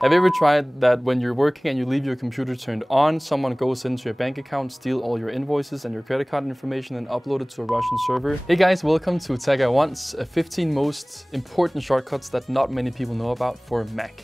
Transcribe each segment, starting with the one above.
Have you ever tried that when you're working and you leave your computer turned on, someone goes into your bank account, steal all your invoices and your credit card information and upload it to a Russian server? Hey guys, welcome to Tech I Want, uh, 15 most important shortcuts that not many people know about for Mac.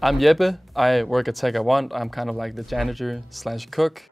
I'm Jeppe, I work at Tech I Want, I'm kind of like the janitor slash cook.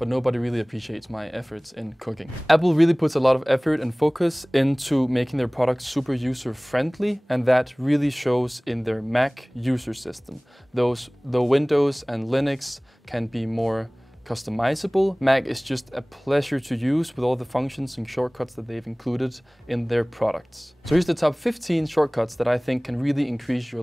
But nobody really appreciates my efforts in cooking. Apple really puts a lot of effort and focus into making their products super user friendly and that really shows in their Mac user system. Those, the Windows and Linux can be more customizable. Mac is just a pleasure to use with all the functions and shortcuts that they've included in their products. So here's the top 15 shortcuts that I think can really increase your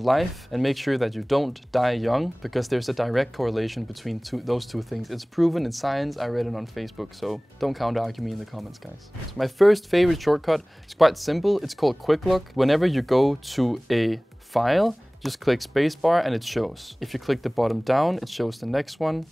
life and make sure that you don't die young because there's a direct correlation between two, those two things. It's proven in science, I read it on Facebook, so don't counter argue me in the comments, guys. So my first favorite shortcut is quite simple. It's called Quick Look. Whenever you go to a file, just click spacebar and it shows. If you click the bottom down, it shows the next one.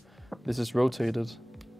This is rotated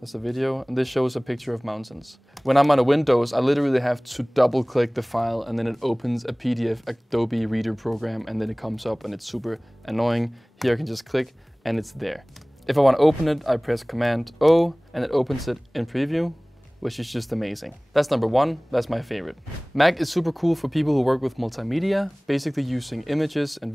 as a video, and this shows a picture of mountains. When I'm on a Windows, I literally have to double click the file and then it opens a PDF Adobe Reader program and then it comes up and it's super annoying. Here I can just click and it's there. If I want to open it, I press Command O and it opens it in preview which is just amazing. That's number one, that's my favorite. Mac is super cool for people who work with multimedia. Basically using images and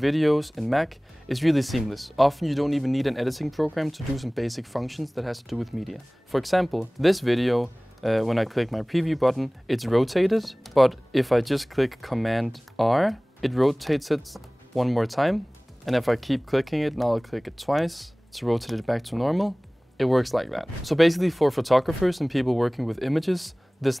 videos in Mac is really seamless. Often you don't even need an editing program to do some basic functions that has to do with media. For example, this video, uh, when I click my preview button, it's rotated, but if I just click Command R, it rotates it one more time. And if I keep clicking it, now I'll click it twice, it's rotated back to normal. It works like that. So basically for photographers and people working with images, this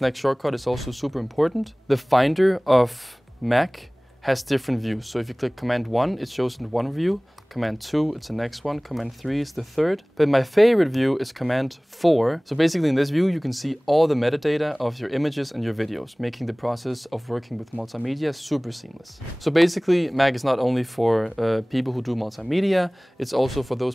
next shortcut is also super important. The Finder of Mac has different views. So if you click Command 1, it shows in one view. Command 2, it's the next one. Command 3 is the third. But my favorite view is Command 4. So basically in this view, you can see all the metadata of your images and your videos, making the process of working with multimedia super seamless. So basically, Mac is not only for uh, people who do multimedia, it's also for those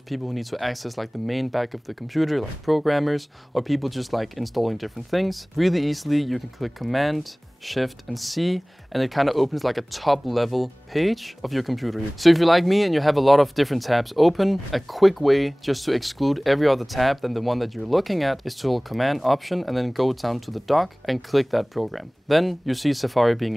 people who need to access like the main back of the computer, like programmers, or people just like installing different things. Really easily, you can click Command, Shift and C, and it kind of opens like a top level page of your computer. So if you're like me and you have a lot of different tabs open, a quick way just to exclude every other tab than the one that you're looking at is to hold Command Option and then go down to the dock and click that program. Then you see Safari being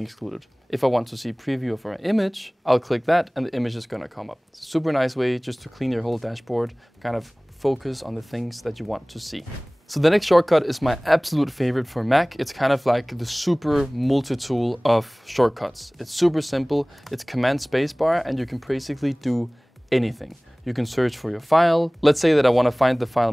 excluded. If I want to see preview of an image, I'll click that and the image is gonna come up. Super nice way just to clean your whole dashboard, kind of focus on the things that you want to see. So the next shortcut is my absolute favorite for Mac. It's kind of like the super multi-tool of shortcuts. It's super simple. It's Command Spacebar and you can basically do anything. You can search for your file. Let's say that I want to find the file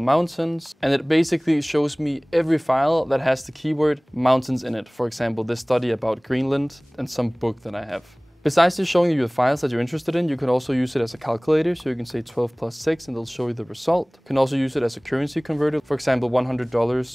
mountains and it basically shows me every file that has the keyword mountains in it. For example, this study about Greenland and some book that I have. Besides just showing you the files that you're interested in, you can also use it as a calculator. So you can say 12 plus 6 and it'll show you the result. You can also use it as a currency converter. For example, $100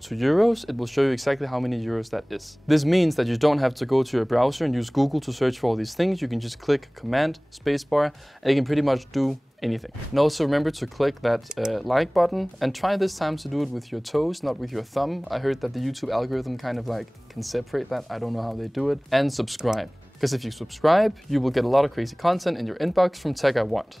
to euros, it will show you exactly how many euros that is. This means that you don't have to go to your browser and use Google to search for all these things. You can just click Command, Spacebar, and you can pretty much do anything. And also remember to click that uh, like button and try this time to do it with your toes, not with your thumb. I heard that the YouTube algorithm kind of like can separate that. I don't know how they do it. And subscribe. Because if you subscribe, you will get a lot of crazy content in your inbox from Tech I Want.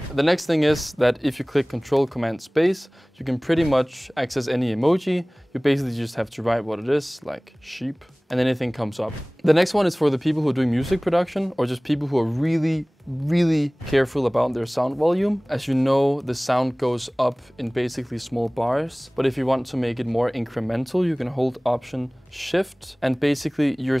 The next thing is that if you click Control Command Space, you can pretty much access any emoji. You basically just have to write what it is, like sheep, and anything comes up. The next one is for the people who are doing music production or just people who are really, really careful about their sound volume. As you know, the sound goes up in basically small bars, but if you want to make it more incremental, you can hold Option Shift and basically your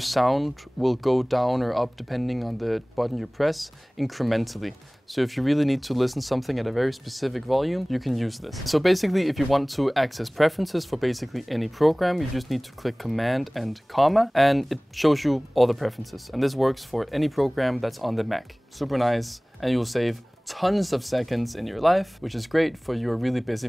sound will go down or up depending on the button you press incrementally. So if you really need to listen something at a very specific volume, you can use this. So basically, if you want to access preferences for basically any program, you just need to click Command and comma, and it shows you all the preferences. And this works for any program that's on the Mac. Super nice, and you'll save tons of seconds in your life, which is great for your really busy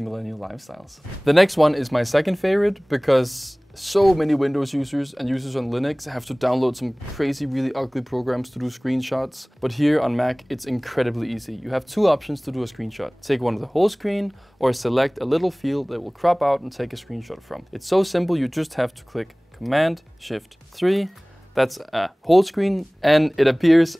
millennial lifestyles. The next one is my second favorite because so many Windows users and users on Linux have to download some crazy, really ugly programs to do screenshots. But here on Mac, it's incredibly easy. You have two options to do a screenshot. Take one of the whole screen or select a little field that will crop out and take a screenshot from. It's so simple, you just have to click Command Shift 3. That's a whole screen and it appears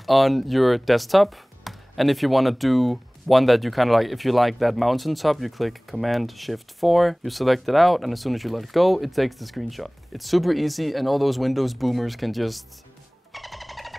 on your desktop. And if you want to do one that you kind of like, if you like that mountaintop, you click Command Shift 4, you select it out, and as soon as you let it go, it takes the screenshot. It's super easy, and all those Windows boomers can just,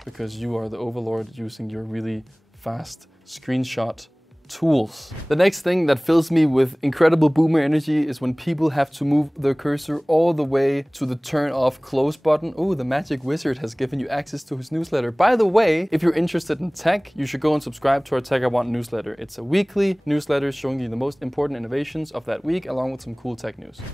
because you are the overlord using your really fast screenshot tools. The next thing that fills me with incredible boomer energy is when people have to move their cursor all the way to the turn off close button. Oh, the magic wizard has given you access to his newsletter. By the way, if you're interested in tech, you should go and subscribe to our Tech I Want newsletter. It's a weekly newsletter showing you the most important innovations of that week along with some cool tech news.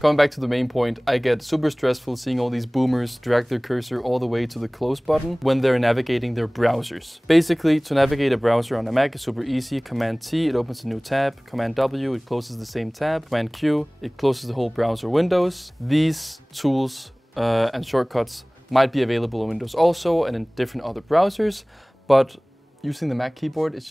Coming back to the main point, I get super stressful seeing all these boomers drag their cursor all the way to the close button when they're navigating their browsers. Basically, to navigate a browser on a Mac is super easy. Command T it opens a new tab. Command W, it closes the same tab. Command Q, it closes the whole browser windows. These tools uh, and shortcuts might be available on Windows also and in different other browsers, but using the Mac keyboard is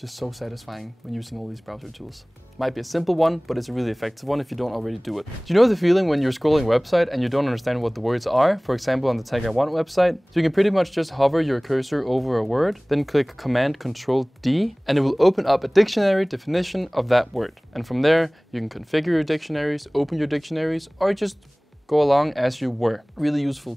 just so satisfying when using all these browser tools. Might be a simple one, but it's a really effective one if you don't already do it. Do you know the feeling when you're scrolling a website and you don't understand what the words are? For example, on the Tech I Want website. So you can pretty much just hover your cursor over a word, then click Command Control D, and it will open up a dictionary definition of that word. And from there, you can configure your dictionaries, open your dictionaries, or just go along as you were. Really useful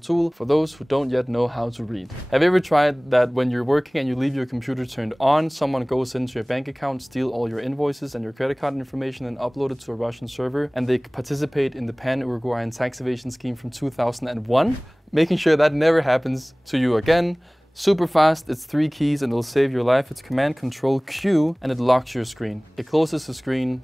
tool for those who don't yet know how to read. Have you ever tried that when you're working and you leave your computer turned on, someone goes into your bank account, steal all your invoices and your credit card information and upload it to a Russian server and they participate in the pan-Uruguayan tax evasion scheme from 2001? Making sure that never happens to you again. Super fast, it's three keys and it'll save your life. It's Command Control Q and it locks your screen. It closes the screen,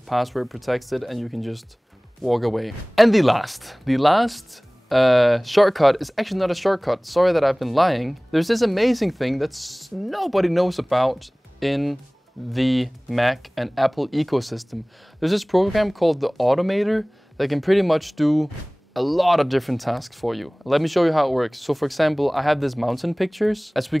password protects it and you can just walk away. And the last, the last uh, shortcut is actually not a shortcut. Sorry that I've been lying. There's this amazing thing that nobody knows about in the Mac and Apple ecosystem. There's this program called the Automator that can pretty much do a lot of different tasks for you. Let me show you how it works. So for example, I have this mountain pictures. As we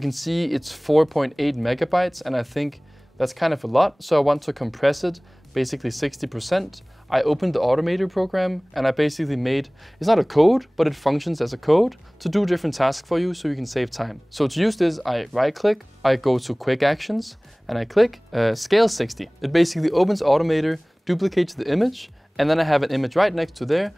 can see, it's 4.8 megabytes and I think that's kind of a lot. So I want to compress it basically 60%. I opened the Automator program and I basically made, it's not a code, but it functions as a code to do different tasks for you so you can save time. So to use this, I right click, I go to quick actions and I click uh, scale 60. It basically opens Automator, duplicates the image and then I have an image right next to there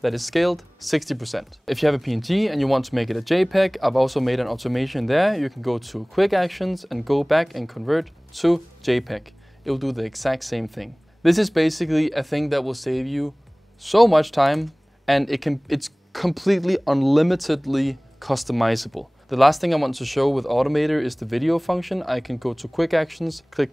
that is scaled 60%. If you have a PNG and you want to make it a JPEG, I've also made an automation there. You can go to quick actions and go back and convert to JPEG. It will do the exact same thing. This is basically a thing that will save you so much time and it can it's completely unlimitedly customizable. The last thing I want to show with Automator is the video function. I can go to quick actions, click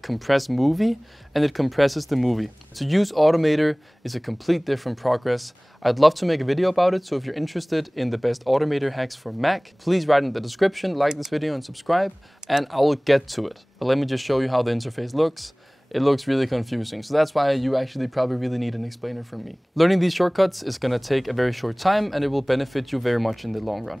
compress movie, and it compresses the movie. To use Automator is a complete different progress. I'd love to make a video about it, so if you're interested in the best Automator hacks for Mac, please write in the description, like this video and subscribe, and I will get to it. But let me just show you how the interface looks it looks really confusing. So that's why you actually probably really need an explainer from me. Learning these shortcuts is gonna take a very short time and it will benefit you very much in the long run.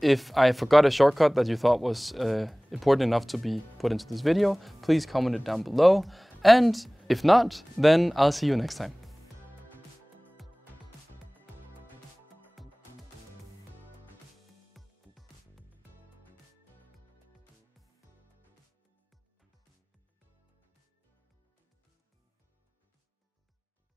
If I forgot a shortcut that you thought was uh, important enough to be put into this video, please comment it down below. And if not, then I'll see you next time.